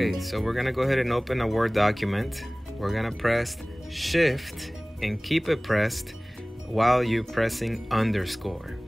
Okay, so we're gonna go ahead and open a Word document. We're gonna press Shift and keep it pressed while you're pressing underscore.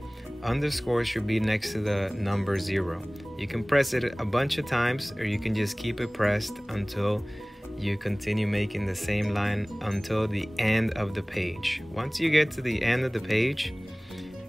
Underscore should be next to the number zero. You can press it a bunch of times or you can just keep it pressed until you continue making the same line until the end of the page. Once you get to the end of the page,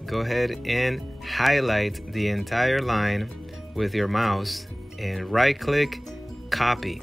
go ahead and highlight the entire line with your mouse and right click copy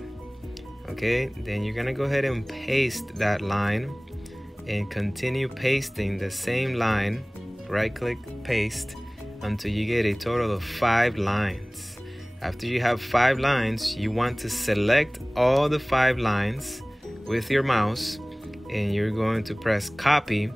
okay? Then you're gonna go ahead and paste that line and continue pasting the same line. Right click paste until you get a total of five lines. After you have five lines you want to select all the five lines with your mouse and you're going to press copy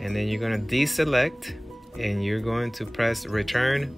and then you're going to deselect and you're going to press return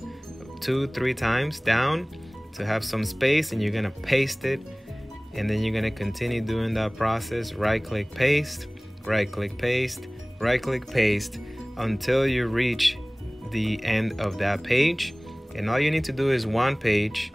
two three times down to have some space and you're gonna paste it. And then you're gonna continue doing that process. Right click paste right click paste right click paste until you reach the end of that page. And all you need to do is one page.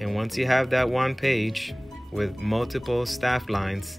And once you have that one page with multiple staff lines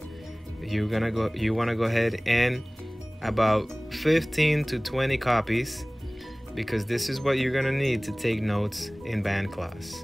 you're gonna go you want to go ahead and about 15 to 20 copies because this is what you're gonna need to take notes in band class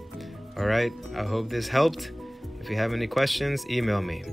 all right, I hope this helped. If you have any questions, email me.